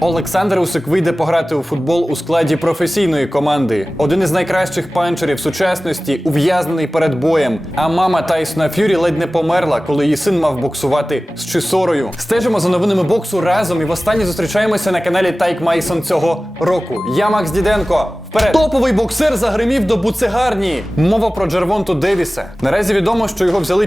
Олександр Усик вийде пограти у футбол у складі професійної команди. Один із найкращих панчерів сучасності, ув'язнений перед боєм. А мама Тайсона Ф'юрі ледь не померла, коли її син мав боксувати з Чисорою. Стежимо за новинами боксу разом і востаннє зустрічаємося на каналі Тайк Майсон цього року. Я Макс Діденко. Вперед! Топовий боксер загримів до буцегарні. Мова про Джервонту Девіса. Наразі відомо, що його взяли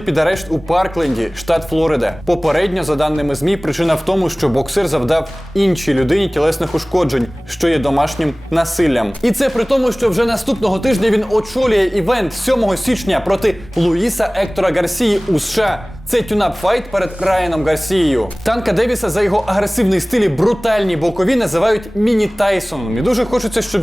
під арешт у Паркленді, штат Флорида. Попередньо, за даними ЗМІ, причина в тому, що боксер завдав іншій людині тілесних ушкоджень, що є домашнім насиллям. І це при тому, що вже наступного тижня він очолює івент 7 січня проти Луїса Ектора Гарсії у США. Це тюнап файт перед Райаном Гарсією. Танка Девіса за його агресивний стиль і брутальні бокові називають міні Тайсоном. І дуже хочеться, щоб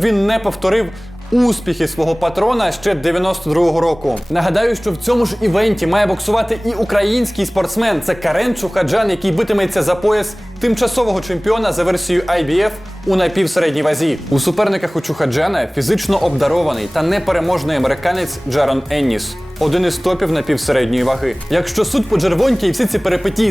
він не повторив. Успіхи свого патрона ще 92-го року. Нагадаю, що в цьому ж івенті має боксувати і український спортсмен. Це Карен Чухаджан, який битиметься за пояс тимчасового чемпіона за версією IBF у напівсередній вазі. У суперниках у Чухаджана фізично обдарований та непереможний американець Джарон Енніс. Один із топів напівсередньої ваги. Якщо суд по Джервонті і всі ці перипетії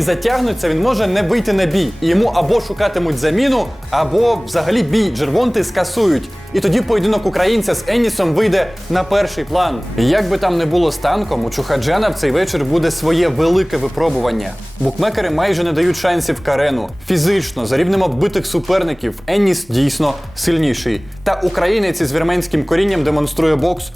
затягнуться, він може не вийти на бій. І йому або шукатимуть заміну, або взагалі бій Джервонти скасують. І тоді поєдинок українця з Еннісом вийде на перший план. Як би там не було з танком, у Чухаджана в цей вечір буде своє велике випробування. Букмекери майже не дають шансів Карену. Фізично, за рівнем оббитих суперників, Енніс дійсно сильніший. Та українець із вірменським корінням демонструє бокс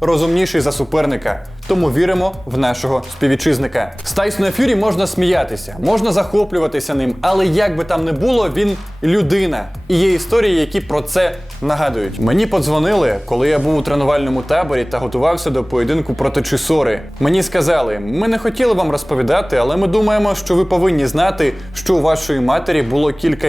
розумніший за суперника. Тому віримо в нашого співвітчизника. З Тайсона Фюрі можна сміятися, можна захоплюватися ним, але як би там не було, він людина. І є історії, які про це нагадують. Мені подзвонили, коли я був у тренувальному таборі та готувався до поєдинку проти Чисори. Мені сказали, ми не хотіли вам розповідати, але ми думаємо, що ви повинні знати, що у вашої матері було кілька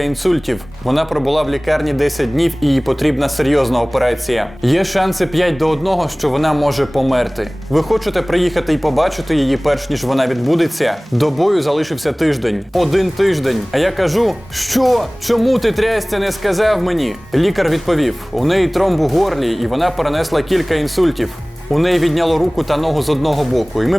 інсультів. Вона пробула в лікарні 10 днів і їй потрібна серйозна операція. Є шанси 5 до 1, що вона може померти. Ви хочете приїхати і побачити її, перш ніж вона відбудеться? До бою залишився тиждень. Один тиждень. А я кажу: що? Чому ти трясця не сказав мені? Лікар відповів: у неї тромб у горлі, і вона перенесла кілька інсультів. У неї відняло руку та ногу з одного боку, і ми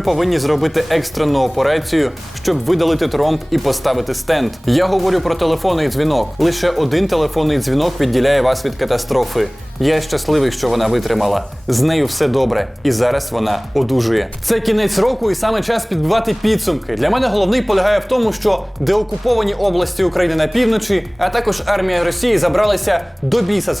повинні зробити екстрену операцію, щоб видалити тромб і поставити стенд. Я говорю про телефонний дзвінок. Лише один телефонний дзвінок відділяє вас від катастрофи. Я щасливий, що вона витримала. З нею все добре, і зараз вона одужує. Це кінець року, і саме час підбивати підсумки. Для мене головний полягає в тому, що деокуповані області України на півночі, а також армія Росії забралися до біса з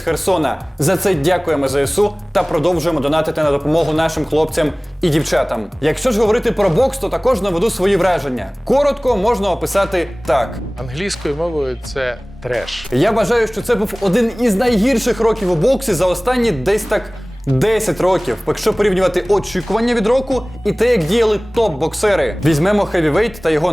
Херсона. За це дякуємо ЗСУ та продовжуємо донатити на допомогу нашим хлопцям і дівчатам. Якщо ж говорити про бокс, то також наведу свої враження. Коротко можна описати так. Англійською мовою це треш. Я вважаю, що це був один із найгірших років у боксі за останні десь так 10 років. Якщо порівнювати очікування від року і те, як діяли топ-боксери. Візьмемо хевівейт та його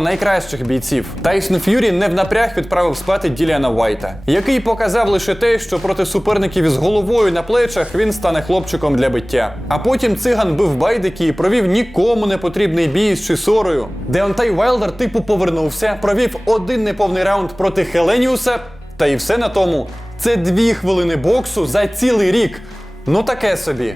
найкращих бійців. Тайсон Ф'юрі не в напряг відправив спати Діліана Уайта, який показав лише те, що проти суперників із головою на плечах він стане хлопчиком для биття. А потім циган бив байдики і провів нікому не потрібний бій з Чисорою. Деонтай Вайлдер типу повернувся, провів один неповний раунд проти Хеленіуса, та і все на тому. Це дві хвилини боксу за цілий рік. Ну таке собі.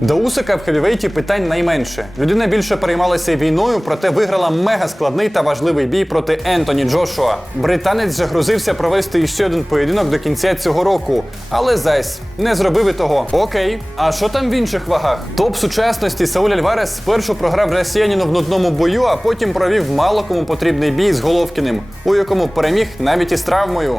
До Усика в хевівейті питань найменше. Людина більше переймалася війною, проте виграла мега складний та важливий бій проти Ентоні Джошуа. Британець же грозився провести іще один поєдинок до кінця цього року, але зась не зробив і того. Окей, а що там в інших вагах? Топ сучасності Сауль Альварес спершу програв росіянину в нудному бою, а потім провів мало кому потрібний бій з Головкіним, у якому переміг навіть із травмою.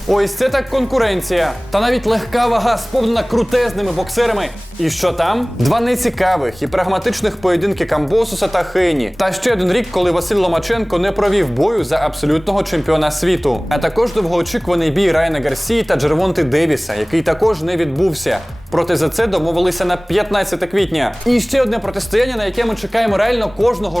Ось це так конкуренція. Та навіть легка вага сповнена крутезними боксерами. І що там? Два нецікавих і прагматичних поєдинки Камбосуса та Хейні. Та ще один рік, коли Василь Ломаченко не провів бою за абсолютного чемпіона світу. А також довгоочікуваний бій Райана Гарсії та Джервонти Девіса, який також не відбувся. Проте за це домовилися на 15 квітня. І ще одне протистояння, на яке ми чекаємо реально кожного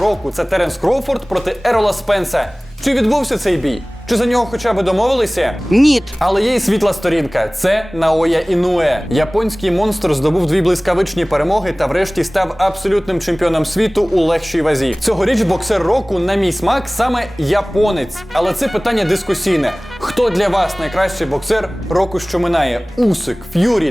року. Це Теренс Кроуфорд проти Ерола Спенса. Чи відбувся цей бій? Чи за нього хоча б домовилися? Ні. Але є й світла сторінка. Це Наоя Інуе. Японський монстр здобув дві блискавичні перемоги та врешті став абсолютним чемпіоном світу у легшій вазі. Цьогоріч боксер року, на мій смак, саме японець. Але це питання дискусійне. Хто для вас найкращий боксер року, що минає? Усик, Ф'юрі,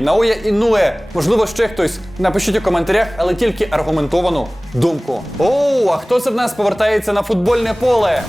Наоя Інуе. Можливо, ще хтось. Напишіть у коментарях, але тільки аргументовану думку. Оу, а хто це в нас повертається на футбольне поле?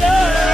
Yeah!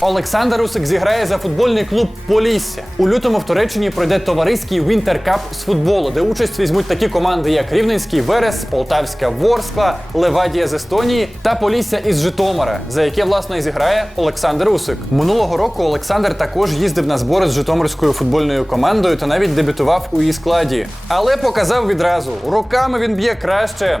Олександр Усик зіграє за футбольний клуб Полісся. У лютому в Туреччині пройде товариський Cup з футболу, де участь візьмуть такі команди, як Рівненський Верес, Полтавська Ворскла, Левадія з Естонії та Полісся із Житомира, за яке власне і зіграє Олександр Усик. Минулого року Олександр також їздив на збори з Житомирською футбольною командою та навіть дебютував у її складі. Але показав відразу: руками він б'є краще,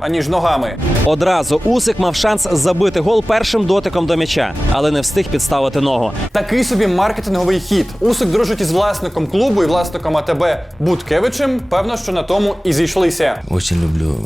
аніж ногами. Одразу Усик мав шанс забити гол першим дотиком до м'яча, але не встиг підставити ногу. Такий собі маркетинговий хід. Усик дружить із власником клубу і власником АТБ Буткевичем. Певно, що на тому і зійшлися. Очень люблю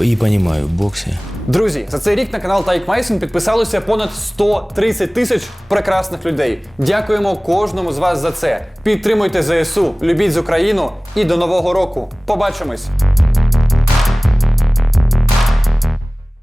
и понимаю в боксе. Друзі, за цей рік на канал Тайк Майсон підписалося понад 130 тисяч прекрасних людей. Дякуємо кожному з вас за це. Підтримуйте ЗСУ, любіть з Україну і до нового року. Побачимось!